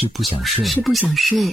是不想睡，是不想睡，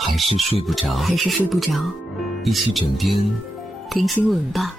还是睡不着？还是睡不着？一起枕边听新闻吧。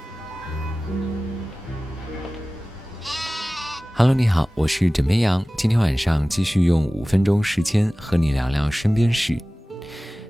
Hello，你好，我是枕边羊。今天晚上继续用五分钟时间和你聊聊身边事。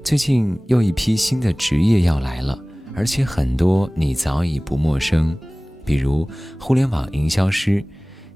最近又一批新的职业要来了，而且很多你早已不陌生，比如互联网营销师。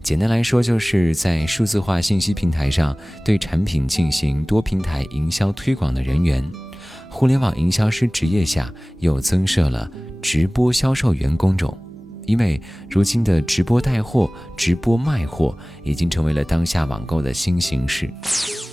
简单来说，就是在数字化信息平台上对产品进行多平台营销推广的人员。互联网营销师职业下又增设了直播销售员工种，因为如今的直播带货、直播卖货已经成为了当下网购的新形式。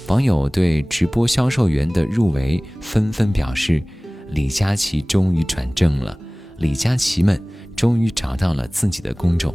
网友对直播销售员的入围纷纷表示：“李佳琦终于转正了，李佳琦们终于找到了自己的工种。”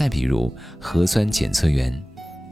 再比如核酸检测员，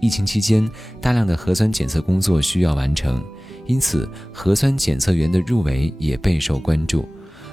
疫情期间大量的核酸检测工作需要完成，因此核酸检测员的入围也备受关注，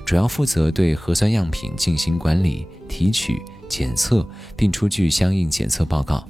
主要负责对核酸样品进行管理、提取、检测，并出具相应检测报告。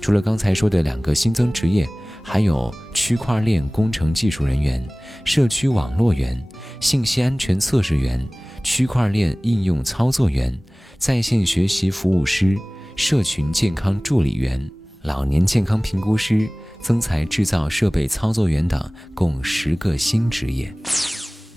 除了刚才说的两个新增职业，还有区块链工程技术人员、社区网络员、信息安全测试员、区块链应用操作员、在线学习服务师。社群健康助理员、老年健康评估师、增材制造设备操作员等，共十个新职业。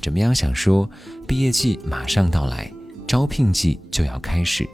怎么样？想说，毕业季马上到来，招聘季就要开始，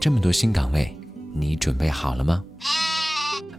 这么多新岗位，你准备好了吗？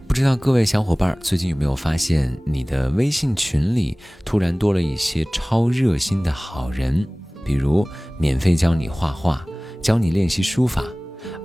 不知道各位小伙伴最近有没有发现，你的微信群里突然多了一些超热心的好人，比如免费教你画画，教你练习书法。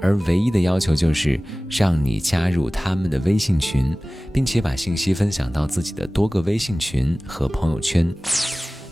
而唯一的要求就是让你加入他们的微信群，并且把信息分享到自己的多个微信群和朋友圈。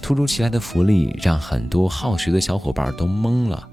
突如其来的福利让很多好学的小伙伴都懵了，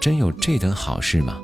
真有这等好事吗？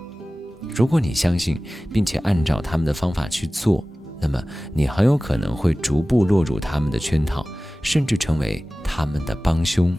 如果你相信并且按照他们的方法去做，那么你很有可能会逐步落入他们的圈套，甚至成为他们的帮凶。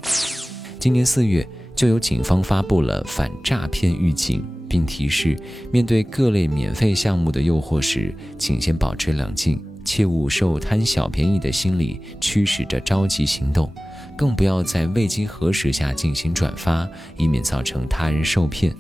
今年四月，就有警方发布了反诈骗预警。并提示，面对各类免费项目的诱惑时，请先保持冷静，切勿受贪小便宜的心理驱使着着急行动，更不要在未经核实下进行转发，以免造成他人受骗。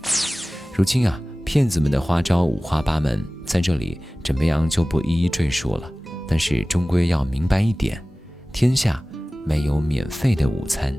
如今啊，骗子们的花招五花八门，在这里枕边羊就不一一赘述了。但是终归要明白一点，天下没有免费的午餐。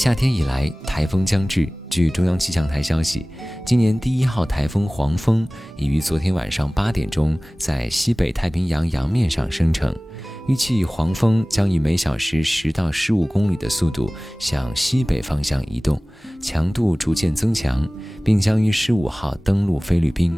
夏天以来，台风将至。据中央气象台消息，今年第一号台风黄蜂已于昨天晚上八点钟在西北太平洋洋面上生成。预计黄蜂将以每小时十到十五公里的速度向西北方向移动，强度逐渐增强，并将于十五号登陆菲律宾，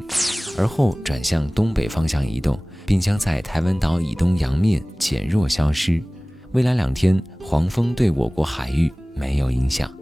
而后转向东北方向移动，并将在台湾岛以东洋面减弱消失。未来两天，黄蜂对我国海域。没有影响。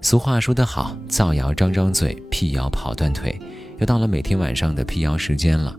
俗话说得好，造谣张张嘴，辟谣跑断腿。又到了每天晚上的辟谣时间了。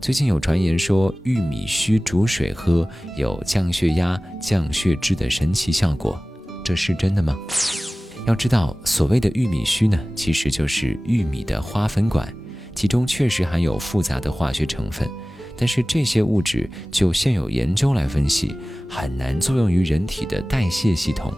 最近有传言说，玉米须煮水喝有降血压、降血脂的神奇效果，这是真的吗？要知道，所谓的玉米须呢，其实就是玉米的花粉管，其中确实含有复杂的化学成分，但是这些物质就现有研究来分析，很难作用于人体的代谢系统。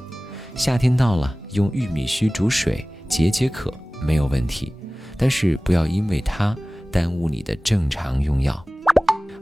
夏天到了，用玉米须煮水解解渴没有问题，但是不要因为它耽误你的正常用药。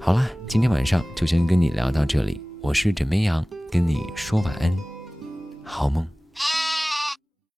好了，今天晚上就先跟你聊到这里，我是枕边羊，跟你说晚安，好梦。